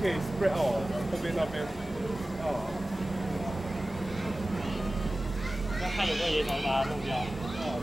可以 spread out 后边那边。哦。那看有没有野草把它弄掉。哦，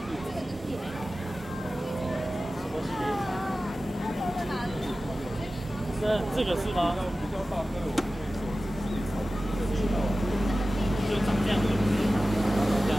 这这个是吗？比较大颗的，我们可以说自己炒，自己炒。就长这样子，这样。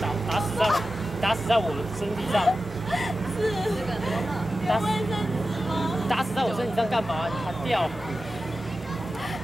打打死在打死在我的身体上，是打死？打死在我身体上干嘛？你弹掉。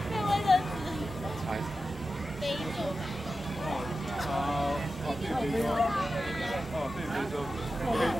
被卫生纸。猜。杯酒。啊，哦对非洲，哦对非洲，可以，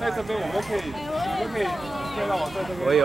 在这边我们可以，我们可以可以让我在这边。我有。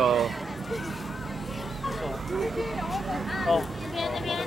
哦，那边那边。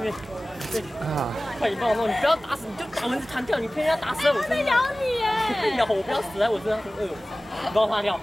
对啊，快点帮我弄，你不要打死，你就把蚊子弹掉，你偏要打死在我身上。咬你耶！咬我，不要死在我身上，很恶。你帮我擦掉。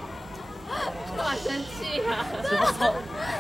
干嘛生气啊？什么超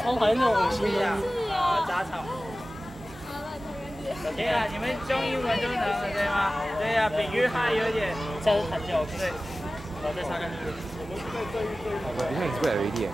超讨厌那种恶心的。是啊。杂草。好了，同学姐。对啊，你们中英文都能了对吗？对呀，比约翰有点。下次弹掉，对。然后再擦干净。你看你是不是 LED？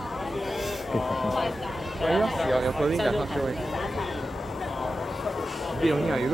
哎呀，有有 on here, you look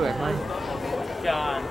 at mine. 干。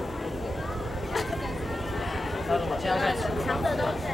他怎么现在在吃？长的都是。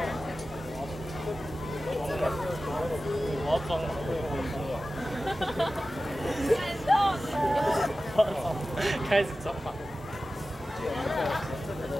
我要装了。太痛了。开始装了。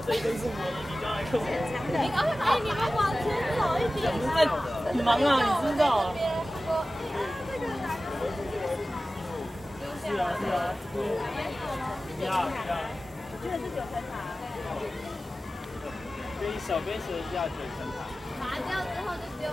这根是我的，你刚才跟我。你赶快，哎，你们往前走一点。我们在忙啊，你知道啊。是啊是啊。呀呀。我觉得是九层塔。跟，小杯是要九层塔。拔掉之后就丢了，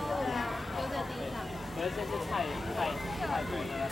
丢在地上。可是这是太太太贵了。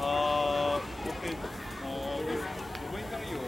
呃，OK，哦，有，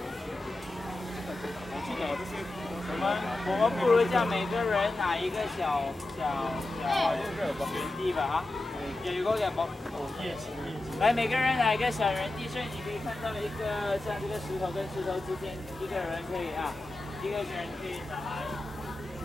我去拿这些。我们我们不如叫每个人拿一个小小小圆地吧啊，有一个两包。来，每个人拿一个小圆地，所以你可以看到一个像这个石头跟石头之间，一个人可以啊，一个人可以拿来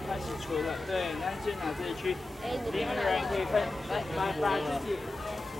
开始出了，对，那就拿这里去，另一个人可以分，来把把自己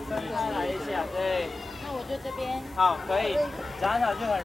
分开来一下，对。那我就这边。好，可以，杂草就很。